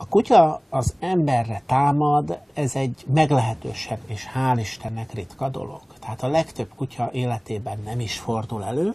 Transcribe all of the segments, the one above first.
a kutya az emberre támad, ez egy meglehetősen és hál' Istennek ritka dolog. Tehát a legtöbb kutya életében nem is fordul elő,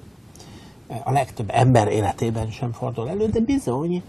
a legtöbb ember életében sem fordul elő, de bizony,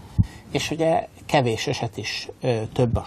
és ugye kevés eset is több,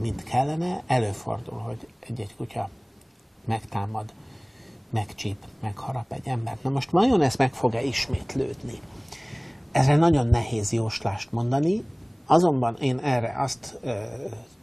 mint kellene, előfordul, hogy egy-egy kutya megtámad, megcsíp, megharap egy embert. Na most vajon ez meg fog-e ismétlődni? Ezre nagyon nehéz jóslást mondani, azonban én erre azt ö,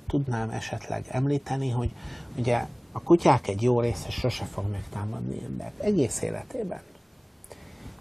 tudnám esetleg említeni, hogy ugye a kutyák egy jó része sose fog megtámadni embert egész életében.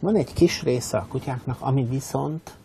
Van egy kis része a kutyáknak, ami viszont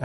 ö,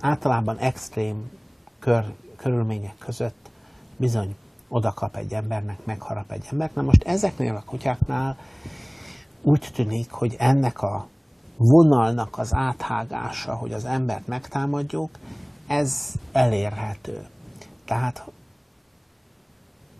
általában extrém kör, körülmények között bizony oda kap egy embernek, megharap egy embert. Na most ezeknél a kutyáknál úgy tűnik, hogy ennek a vonalnak az áthágása, hogy az embert megtámadjuk, ez elérhető. Tehát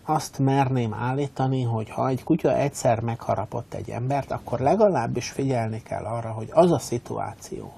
azt merném állítani, hogy ha egy kutya egyszer megharapott egy embert, akkor legalábbis figyelni kell arra, hogy az a szituáció,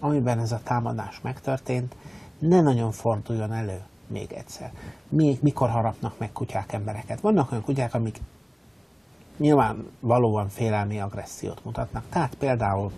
amiben ez a támadás megtörtént, ne nagyon forduljon elő még egyszer. Még mikor harapnak meg kutyák embereket? Vannak olyan kutyák, amik nyilván valóban félelmi agressziót mutatnak. Tehát például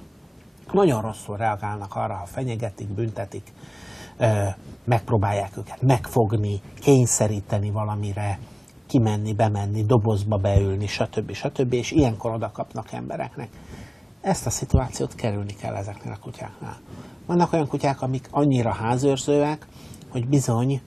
nagyon rosszul reagálnak arra, ha fenyegetik, büntetik, megpróbálják őket megfogni, kényszeríteni valamire, kimenni, bemenni, dobozba beülni, stb. stb. És ilyenkor oda kapnak embereknek. Ezt a szituációt kerülni kell ezeknél a kutyáknál. Vannak olyan kutyák, amik annyira házőrzőek, hogy bizony,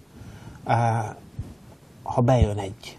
ha bejön egy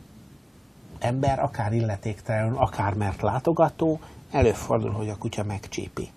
ember, akár illetéktelenül, akár mert látogató, előfordul, hogy a kutya megcsípi.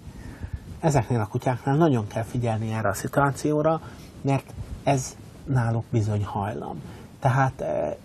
Ezeknél a kutyáknál nagyon kell figyelni erre a szituációra, mert ez náluk bizony hajlam. Tehát eh,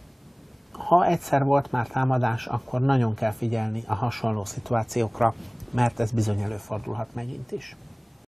ha egyszer volt már támadás, akkor nagyon kell figyelni a hasonló szituációkra, mert ez bizony előfordulhat megint is.